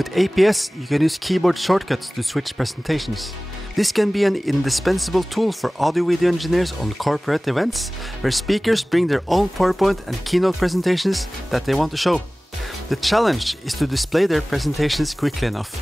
With APS, you can use keyboard shortcuts to switch presentations. This can be an indispensable tool for audio video engineers on corporate events where speakers bring their own PowerPoint and keynote presentations that they want to show. The challenge is to display their presentations quickly enough.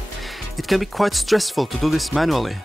It can be quite stressful to do this manually,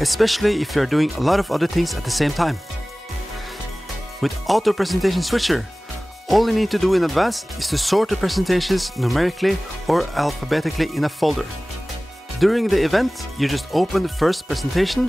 especially if you are doing a lot of other things at the same time. With Auto Presentation Switcher, all you need to do in advance is to sort the presentations numerically or alphabetically in a folder. During the event, you just open the first presentation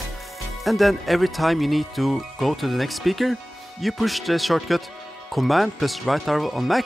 and then every time you need to go to the next speaker, you push the shortcut Command plus right arrow on Mac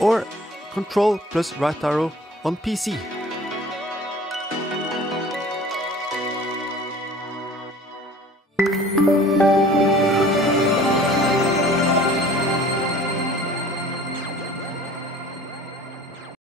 or Control plus right arrow on PC.